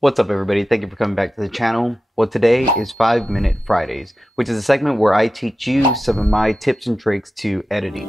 What's up everybody? Thank you for coming back to the channel. Well today is 5 Minute Fridays, which is a segment where I teach you some of my tips and tricks to editing.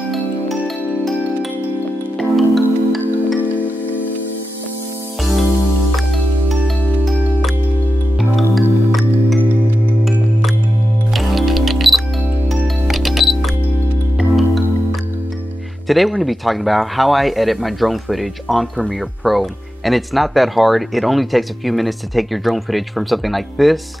Today we're going to be talking about how I edit my drone footage on Premiere Pro. And it's not that hard. It only takes a few minutes to take your drone footage from something like this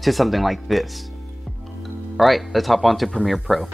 to something like this. Alright, let's hop on to Premiere Pro.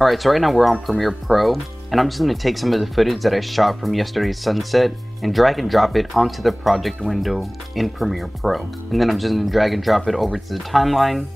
Alright, so right now we're on Premiere Pro and I'm just going to take some of the footage that I shot from yesterday's sunset and drag and drop it onto the project window in Premiere Pro. And then I'm just going to drag and drop it over to the timeline.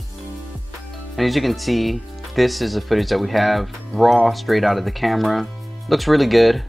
And as you can see, this is the footage that we have raw straight out of the camera. Looks really good.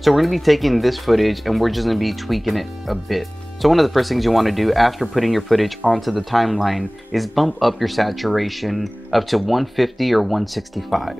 So we're gonna be taking this footage and we're just gonna be tweaking it a bit. So one of the first things you wanna do after putting your footage onto the timeline is bump up your saturation up to 150 or 165.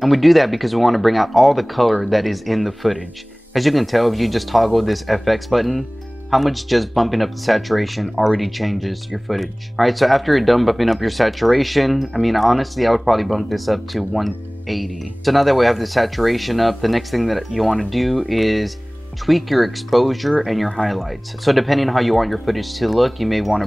And we do that because we wanna bring out all the color that is in the footage. As you can tell, if you just toggle this FX button, how much just bumping up the saturation already changes your footage. All right, so after you're done bumping up your saturation, I mean, honestly, I would probably bump this up to 180. So now that we have the saturation up, the next thing that you want to do is tweak your exposure and your highlights. So depending on how you want your footage to look, you may want to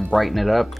brighten it up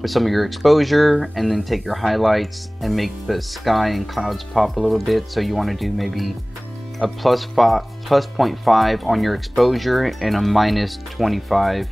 with some of your exposure and then take your highlights and make the sky and clouds pop a little bit. So you want to do maybe a plus five, plus 0.5 on your exposure and a minus 25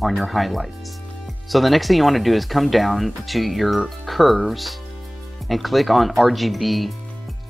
on your highlights. So the next thing you want to do is come down to your curves and click on RGB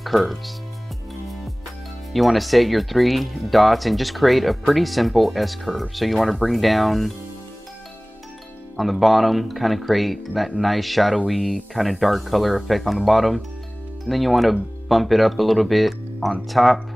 curves. You want to set your three dots and just create a pretty simple S curve. So you want to bring down on the bottom, kind of create that nice shadowy kind of dark color effect on the bottom. And then you want to bump it up a little bit on top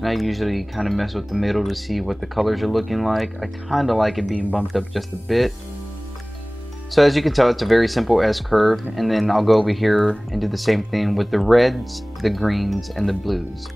and I usually kind of mess with the middle to see what the colors are looking like. I kind of like it being bumped up just a bit. So as you can tell, it's a very simple S curve. And then I'll go over here and do the same thing with the reds, the greens, and the blues.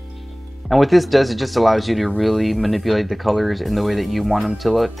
And what this does, it just allows you to really manipulate the colors in the way that you want them to look.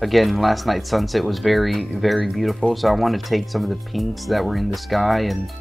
Again, last night's sunset was very, very beautiful. So I want to take some of the pinks that were in the sky and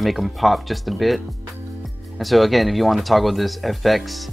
make them pop just a bit. And so again, if you want to toggle this FX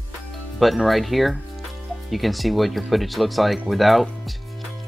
button right here, you can see what your footage looks like without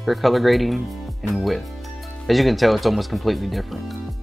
your color grading and with. As you can tell, it's almost completely different.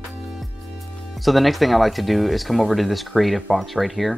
So the next thing I like to do is come over to this creative box right here.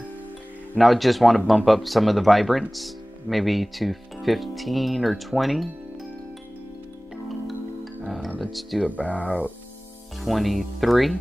And I just want to bump up some of the vibrance, maybe to 15 or 20. Uh, let's do about 23.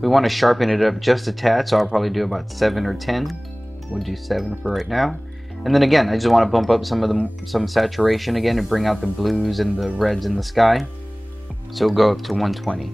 We want to sharpen it up just a tad, so I'll probably do about 7 or 10. We'll do 7 for right now. And then again, I just want to bump up some of the some saturation again and bring out the blues and the reds in the sky. So we'll go up to 120.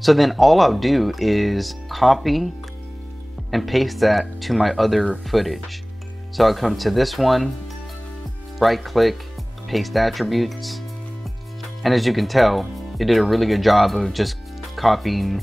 So then all I'll do is copy and paste that to my other footage. So I'll come to this one, right click, paste attributes. And as you can tell, it did a really good job of just copying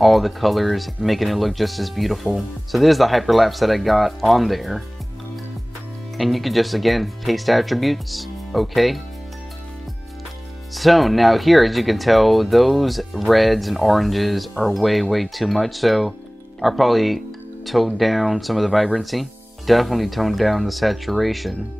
all the colors, making it look just as beautiful. So this is the hyperlapse that I got on there. And you could just, again, paste attributes, okay. So now here, as you can tell, those reds and oranges are way, way too much. So I'll probably tone down some of the vibrancy. Definitely tone down the saturation.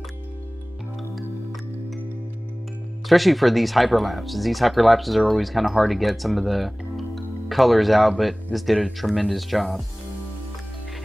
Especially for these hyperlapses. These hyperlapses are always kind of hard to get some of the colors out, but this did a tremendous job.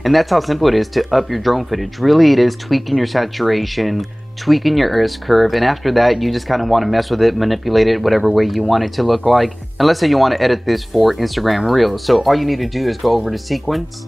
And that's how simple it is to up your drone footage. Really, it is tweaking your saturation, tweaking your S curve, and after that, you just kind of want to mess with it, manipulate it whatever way you want it to look like. And let's say you want to edit this for Instagram Reels. So all you need to do is go over to Sequence,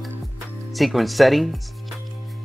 Sequence Settings,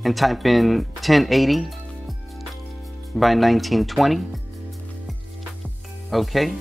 and type in 1080 by 1920. Okay,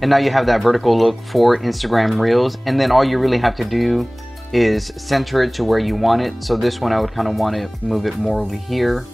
and now you have that vertical look for Instagram Reels. And then all you really have to do is center it to where you want it. So this one, I would kind of want to move it more over here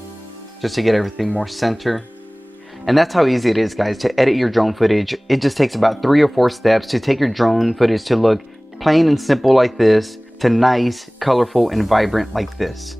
just to get everything more center. And that's how easy it is, guys, to edit your drone footage. It just takes about three or four steps to take your drone footage to look plain and simple like this to nice, colorful, and vibrant like this.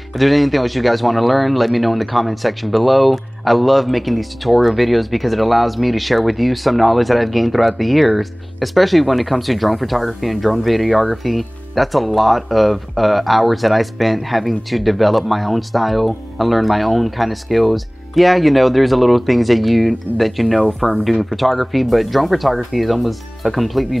If there's anything else you guys want to learn, let me know in the comment section below. I love making these tutorial videos because it allows me to share with you some knowledge that I've gained throughout the years, especially when it comes to drone photography and drone videography. That's a lot of uh, hours that I spent having to develop my own style and learn my own kind of skills yeah, you know, there's a little things that you that you know from doing photography, but drone photography is almost a completely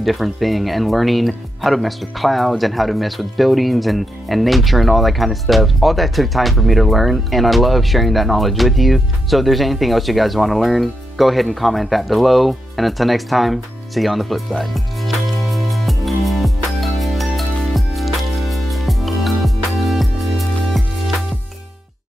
different thing. And learning how to mess with clouds and how to mess with buildings and and nature and all that kind of stuff, all that took time for me to learn, and I love sharing that knowledge with you. So if there's anything else you guys want to learn, go ahead and comment that below. And until next time, see you on the flip side.